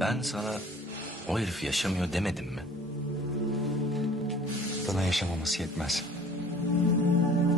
Ben sana o herif yaşamıyor demedim mi? Bana yaşamaması yetmez.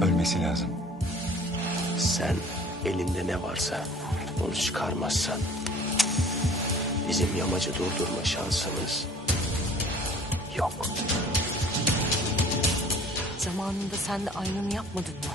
Ölmesi lazım. Sen elinde ne varsa onu çıkarmazsan bizim yamacı durdurma şansımız yok. Zamanında sen de aynını yapmadın mı?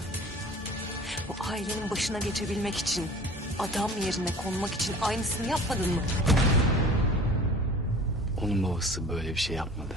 Bu ailenin başına geçebilmek için, adam yerine konmak için aynısını yapmadın mı? Onun babası böyle bir şey yapmadı.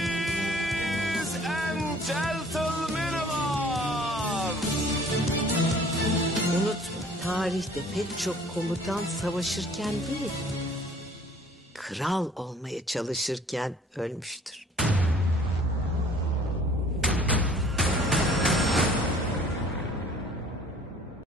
Ladies and gentlemen. Unutma tarihte pek çok komutan savaşırken değil, kral olmaya çalışırken ölmüştür.